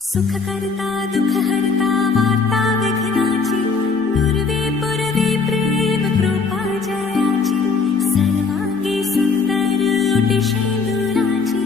सुख करता दुख हरता वार्ता विघ्नाची पूर्वे पुरवे प्रेम कृपा जयाची सर्वांगी सुंदर ओटी शेंदुराची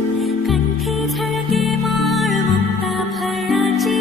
कंठी झळके माळ मुक्ता फळाची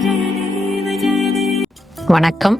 जय देव जय देव வணக்கம்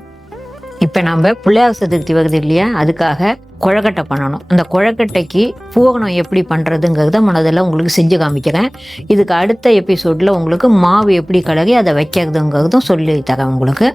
இப்போ நம்ம பிள்ளையார் சதுர்த்தி வருது இல்லையா அதுக்காக குழக்கட்டை பண்ணணும். அந்த குழக்கட்டைக்கு பூகணம் எப்படி பண்ணுறதுங்கிறத மனதில் உங்களுக்கு செஞ்சு காமிக்கிறேன். இதுக்கு அடுத்த எபிசோடில் உங்களுக்கு மாவு எப்படி கழகி அதை வைக்கிறதுங்கிறதும் சொல்லி தரேன் உங்களுக்கு.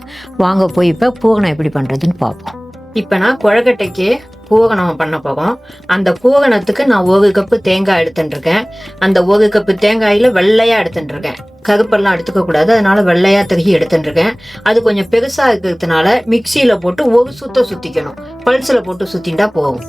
வாங்க போய் இப்போ பூகணம் எப்படி பண்ணுறதுன்னு பார்ப்போம். இப்போ நான் குழக்கட்டைக்கு பூவகணம் பண்ண போகிறோம் அந்த பூவகணத்துக்கு நான் ஒரு கப்பு தேங்காய் எடுத்துட்டுருக்கேன். அந்த ஒரு கப்பு தேங்காயில் வெள்ளையாக எடுத்துட்டுருக்கேன். கருப்பெல்லாம் எடுத்துக்க கூடாது. அதனால வெள்ளையாக திருகி எடுத்துட்டுருக்கேன். அது கொஞ்சம் பெருசாக இருக்கிறதுனால மிக்சியில் போட்டு ஒரு சுத்த சுற்றிக்கணும் பல்ஸில் போட்டு சுத்திட்டா போகும்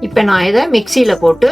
இப்போ நான் இதை மிக்சியில் போட்டு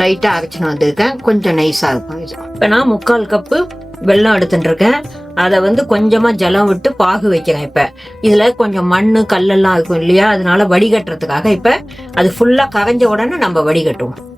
லைட்டாக அரைச்சின்னு வந்திருக்கேன். கொஞ்சம் நைஸாக இருக்கும் இது. இப்போ நான் முக்கால் கப்பு வெள்ளம் எடுத்துட்டு இருக்கேன் அதை வந்து கொஞ்சமா ஜலம் விட்டு பாகு வைக்கிறேன் இப்ப. இதுல கொஞ்சம் மண்ணு கல்லெல்லாம் இருக்கும் இல்லையா? அதனால வடிகட்டுறதுக்காக இப்ப அது ஃபுல்லா கரைஞ்ச உடனே நம்ம வடிகட்டுவோம்.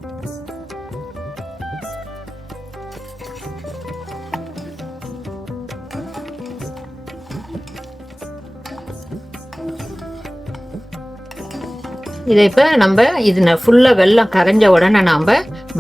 இதை இப்போ நம்ம இது ஃபுல்லாக வெள்ளம் கரைஞ்ச உடனே நாம்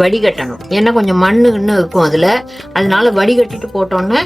வடிகட்டணும். ஏன்னா கொஞ்சம் மண்ணு இன்னும் இருக்கும் அதில். அதனால வடிகட்டிட்டு போட்டோன்னே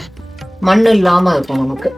மண் இல்லாமல் இருக்கும் நமக்கு.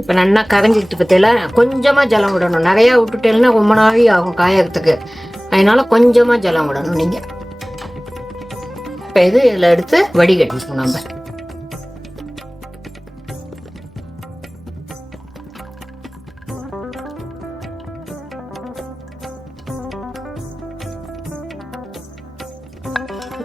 இப்போ நல்லா கரைஞ்சிக்கிட்டு பற்றியில கொஞ்சமாக ஜலம் விடணும். நிறையா விட்டுட்டேன்னா ரொம்ப நாளி ஆகும் காயறதுக்கு. அதனால கொஞ்சமாக ஜலம் விடணும் நீங்கள் இப்போ இது இதில் எடுத்து வடிகட்டிக்கணும் நம்ம.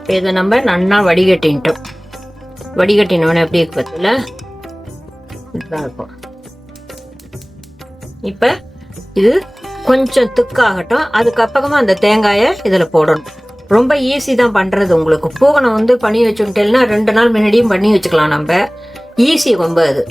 இப்போ இதை நம்ம நன்னா வடிகட்டின்ட்டோம் வடிகட்டினவன எப்படி இருக்கு பார்த்தல? இப்படிதான் இருக்கும். இப்போ இது கொஞ்சம் திக்காகட்டும் அதுக்கப்புறமா அந்த தேங்காயை இதில் போடணும். ரொம்ப ஈஸி தான் பண்ணுறது உங்களுக்கு. பூகணம் வந்து பண்ணி வச்சுக்கிட்டேன்னா ரெண்டு நாள் முன்னாடியும் பண்ணி வச்சுக்கலாம் நம்ம. ஈஸி ரொம்ப அது.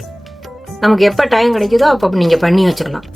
நமக்கு எப்போ டைம் கிடைக்குதோ அப்போ நீங்கள் பண்ணி வச்சுக்கலாம்.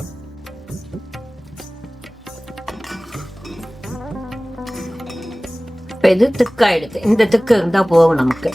இப்போ இது திக்காயிடுது. இந்த திக்கு இருந்தால் போகும் நமக்கு.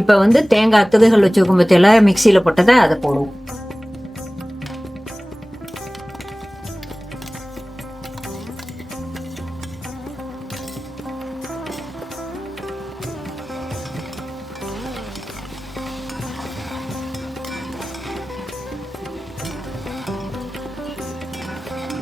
இப்போ வந்து தேங்காய் துகைகள் வச்சுருக்கும் பற்றியெல்லாம் மிக்சியில் போட்டதை அதை போடுவோம்.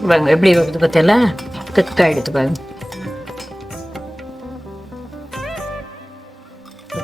பாருங்க எப்படி வருது பற்றியெல்லாம் திக்காயிடுது பாருங்க.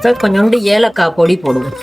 இப்போ கொஞ்சோண்டு ஏலக்காய் பொடி போடுவோம்.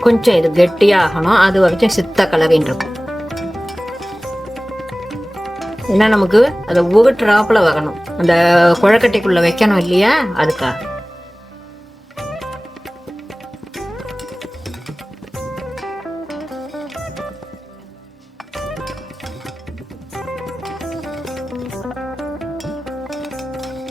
கொஞ்சம் இது கெட்டியாகணும். அது வரைக்கும் சித்த கலவின்னு இருக்கும். ஏன்னா நமக்கு அதை ஒரு ட்ராப்பில் வரணும் அந்த குழக்கட்டைக்குள்ளே வைக்கணும் இல்லையா? அதுக்காக.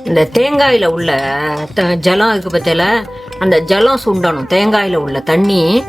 இந்த தேங்காயில் உள்ள த- ஜலம் இருக்கு பற்றியில் அந்த ஜலம் சுண்டணும். தேங்காயில் உள்ள தண்ணி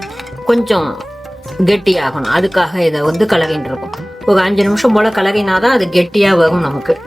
கொஞ்சம் கெட்டியாகணும். அதுக்காக இதை வந்து கலரின்னு இருக்கும். ஒரு அஞ்சு நிமிஷம் போல் கலகினா தான் அது கெட்டியாக வரும் நமக்கு.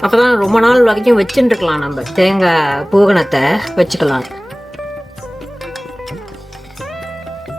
அப்போ தான் ரொம்ப நாள் வரைக்கும் வச்சுட்டுருக்கலாம் நம்ம. தேங்காய் பூகணத்தை வச்சுக்கலாம்.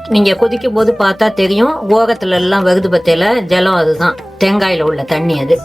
நீங்கள் கொதிக்கும் போது பார்த்தா தெரியும். ஓகத்துல எல்லாம் வருது பத்தையில் ஜலம் அதுதான். தேங்காயில் உள்ள தண்ணி அது.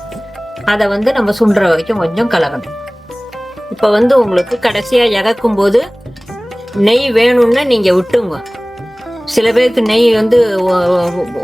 அதை வந்து நம்ம சுண்டுற வரைக்கும் கொஞ்சம் கலக்கணும். இப்போ வந்து உங்களுக்கு கடைசியாக இறக்கும் போது நெய் வேணும்னா நீங்கள் விட்டுங்க சில பேருக்கு நெய் வந்து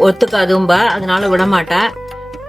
ஒத்துக்காதும்பா அதனால விட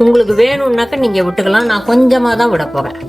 உங்களுக்கு வேணும்னாக்கா நீங்கள் விட்டுக்கலாம். நான் கொஞ்சமாக தான் விட போகிறேன்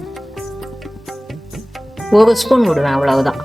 ஒரு ஸ்பூன் விடுவேன் அவ்வளவுதான்.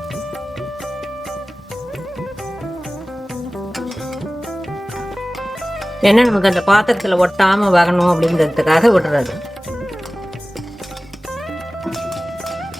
ஏன்னா நமக்கு அந்த பாத்திரத்தில் ஒட்டாமல் வரணும் அப்படிங்கிறதுக்காக விடுறது.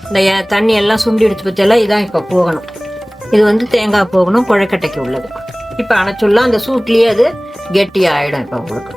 இந்த தண்ணி எல்லாம் சுண்டி எடுத்து பற்றியெல்லாம் இதான் இப்போ போகணும். இது வந்து தேங்காய் போகணும் குழக்கட்டைக்கு உள்ளது. இப்போ அணைச்சுள்ள அந்த சூட்லேயே அது கெட்டியாக ஆகிடும் இப்போ உங்களுக்கு.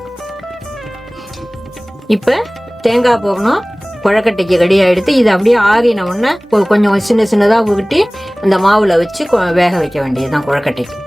இப்போ தேங்காய் போகணும் குழக்கட்டைக்கு ரெடி ஆகிடுத்து இது அப்படியே ஆறின உடனே கொஞ்சம் சின்ன சின்னதாக உருட்டி அந்த மாவில் வச்சு கொ- வேக வைக்க வேண்டியதுதான் குழக்கட்டைக்கு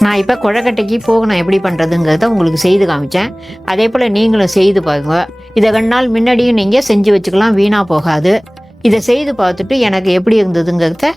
நான் இப்போ குழக்கட்டைக்கு போகணும் எப்படி பண்ணுறதுங்கிறத உங்களுக்கு செய்து காமிச்சேன். அதே போல் நீங்களும் செய்து பாருங்க. இதை ரெண்டு நாள் முன்னாடியும் நீங்கள் செஞ்சு வச்சுக்கலாம் வீணாக போகாது. இதை செய்து பார்த்துட்டு எனக்கு எப்படி இருந்ததுங்கிறத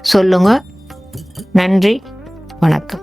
சொல்லுங்கள் நன்றி. வணக்கம்.